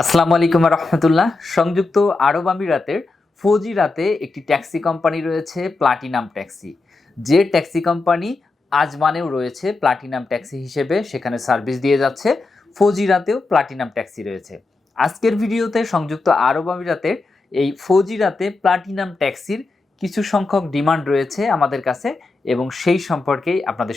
আসসালামু আলাইকুম রহমতুল্লাহ। সংযুক্ত আরব আমিরাতের ফৌজিরাতে একটি ট্যাক্সি কোম্পানি রয়েছে, প্লাটিনাম ট্যাক্সি। যে ট্যাক্সি কোম্পানি আজমানেও রয়েছে প্লাটিনাম ট্যাক্সি হিসেবে সেখানে সার্ভিস দিয়ে যাচ্ছে। ফৌজিরাতেও প্লাটিনাম ট্যাক্সি রয়েছে। আজকের ভিডিওতে সংযুক্ত আরব আমিরাতের এই ফৌজিরাতে প্লাটিনাম ট্যাক্সির কিছু সংখ্যক ডিমান্ড রয়েছে আমাদের কাছে এবং সেই সম্পর্কেই আপনাদের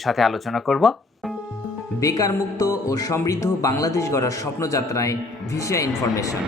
সাথে আলোচনা করব। বেকার মুক্ত ও সমৃদ্ধ বাংলাদেশ গড়ার স্বপ্নযাত্রায় visa information.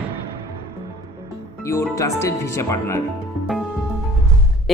Your trusted visa partner.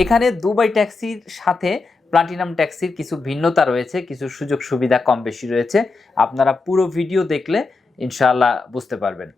এখানে দুবাই ট্যাক্সির সাথে প্লাটিনাম ট্যাক্সির কিছু ভিন্নতা রয়েছে, কিছু সুযোগ সুবিধা কম বেশি রয়েছে। আপনারা পুরো ভিডিও দেখলে ইনশাআল্লাহ বুঝতে পারবেন।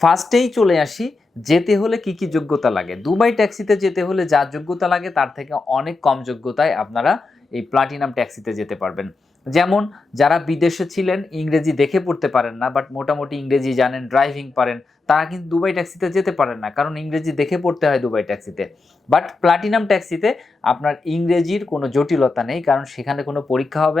ফার্স্টেই চলে আসি, যেতে হলে কি কি যোগ্যতা লাগে? দুবাই ট্যাক্সিতে যেতে হলে যা যোগ্যতা লাগে, তার থেকে অনেক কম যোগ্যতায় আপনারা এই প্লাটিনাম ট্যাক্সিতে যেতে পারবেন। যেমন, যারা বিদেশে ছিলেন, ইংরেজি দেখে পড়তে পারেন না বাট মোটামুটি ইংরেজি জানেন ড্রাইভিং পারেন, তারা কিন্তু দুবাই ট্যাক্সিতে যেতে পারেন না, কারণ ইংরেজি দেখে পড়তে হয় দুবাই ট্যাক্সিতে বাট প্লাটিনাম ট্যাক্সিতে আপনার ইংরেজির কোনো জটিলতা নেই, কারণ সেখানে কোনো পরীক্ষা হবে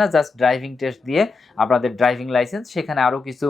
না জাস্ট ড্রাইভিং টেস্ট দিয়ে আপনাদের ড্রাইভিং লাইসেন্স সেখানে আরও কিছু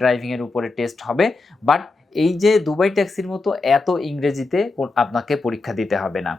ড্রাইভিংয়ের উপরে টেস্ট হবে। বাট এই যে দুবাই ট্যাক্সির মতো এত ইংরেজিতে আপনাকে পরীক্ষা দিতে হবে না।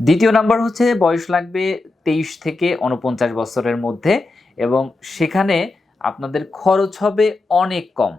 দ্বিতীয় নাম্বার হচ্ছে বয়স লাগবে তেইশ থেকে উনপঞ্চাশ বছরের মধ্যে এবং সেখানে আপনাদের খরচ হবে অনেক কম।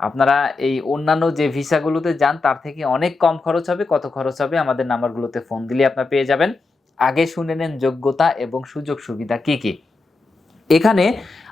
আপনারা এই অন্যান্য যে ভিসাগুলোতে যান, তার থেকে অনেক কম খরচ হবে। কত খরচ হবে? আমাদের নাম্বারগুলোতে ফোন দিলে আপনারা পেয়ে যাবেন। আগে শুনে নেন যোগ্যতা এবং সুযোগ সুবিধা কী কী। এখানে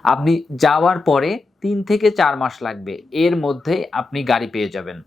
আপনি যাওয়ার পরে তিন থেকে চার মাস লাগবে। এর মধ্যে আপনি গাড়ি পেয়ে যাবেন।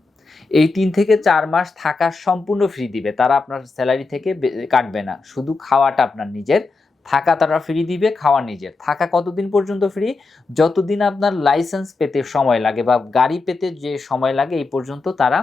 এই তিন থেকে চার মাস থাকা সম্পূর্ণ ফ্রি দিবে। তারা আপনার স্যালারি থেকে কাটবে না। শুধু খাওয়াটা আপনার নিজের, থাকা তারা ফ্রি দিবে, খাওয়া নিজের। থাকা কতদিন পর্যন্ত ফ্রি যতদিন আপনার লাইসেন্স পেতে সময় লাগে বা গাড়ি পেতে যে সময় লাগে, এই পর্যন্ত তারা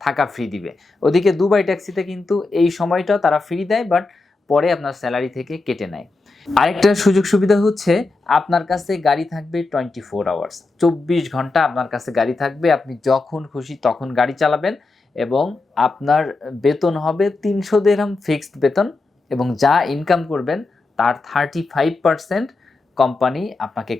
থাকা ফ্রি দিবে। ওদিকে দুবাই ট্যাক্সিতে কিন্তু এই সময়টাও তারা ফ্রি দেয় বাট পরে আপনার স্যালারি থেকে কেটে নেয়। আরেকটা সুযোগ সুবিধা হচ্ছে, আপনার কাছে গাড়ি থাকবে টোয়েন্টি ফোর আওয়ার্স চব্বিশ ঘণ্টা আপনার কাছে গাড়ি থাকবে, আপনি যখন খুশি তখন গাড়ি চালাবেন এবং আপনার বেতন হবে তিনশো দেড়হাম ফিক্সড বেতন এবং যা ইনকাম করবেন তার থার্টি ফাইভ পার্সেন্ট কোম্পানি আপনাকে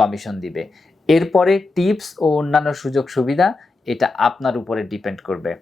কমিশন দিবে। এরপরে টিপস ও অন্যান্য সুযোগ সুবিধা, এটা আপনার উপরে ডিপেন্ড করবে।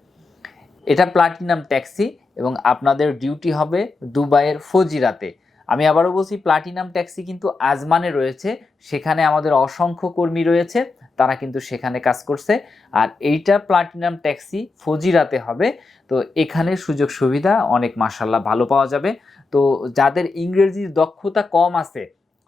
এটা প্লাটিনাম ট্যাক্সি এবং আপনাদের ডিউটি হবে দুবাইয়ের ফজিরাতে। আমি আবারও বলছি প্লাটিনাম ট্যাক্সি কিন্তু আজমানে রয়েছে। সেখানে আমাদের অসংখ্য কর্মী রয়েছে, তারা কিন্তু সেখানে কাজ করছে। আর এইটা প্লাটিনাম ট্যাক্সি ফজিরাতে হবে। তো এখানে সুযোগ সুবিধা, অনেক মাসাল্লাহ ভালো পাওয়া যাবে। তো যাদের ইংরেজির দক্ষতা কম আছে,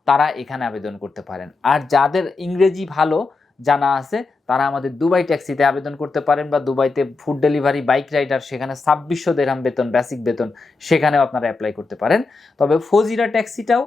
তারা এখানে আবেদন করতে পারেন। আর যাদের ইংরেজি ভালো জানা আছে তারা আমাদের দুবাই ট্যাক্সিতে আবেদন করতে পারেন বা দুবাইতে ফুড ডেলিভারি বাইক রাইডার সেখানে ছাব্বিশশো দেড়হাম বেতন বেসিক বেতন, সেখানেও আপনারা অ্যাপ্লাই করতে পারেন। তবে ফজিরা ট্যাক্সিটাও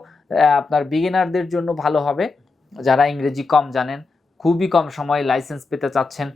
আপনার বিগিনারদের জন্য ভালো হবে। যারা ইংরেজি কম জানেন, খুবই কম সময়ে লাইসেন্স পেতে চাচ্ছেন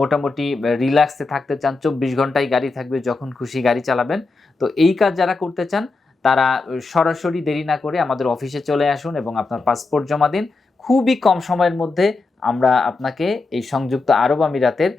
মোটামুটি রিল্যাক্সে থাকতে চান, চব্বিশ ঘন্টায় গাড়ি থাকবে যখন খুশি গাড়ি চালাবেন। তো এই কাজ যারা করতে চান, তারা সরাসরি দেরি না করে আমাদের অফিসে চলে আসুন এবং আপনার পাসপোর্ট জমা দিন। খুবই কম সময়ের মধ্যে আমরা আপনাকে এই সংযুক্ত আরব আমিরাতের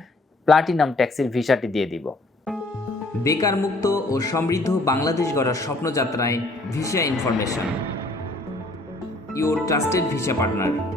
প্লাটিনাম ট্যাক্সির ভিসাটি দিয়ে দিব। বেকার মুক্ত ও সমৃদ্ধ বাংলাদেশ গড়ার স্বপ্নযাত্রায় visa information your trusted visa partner.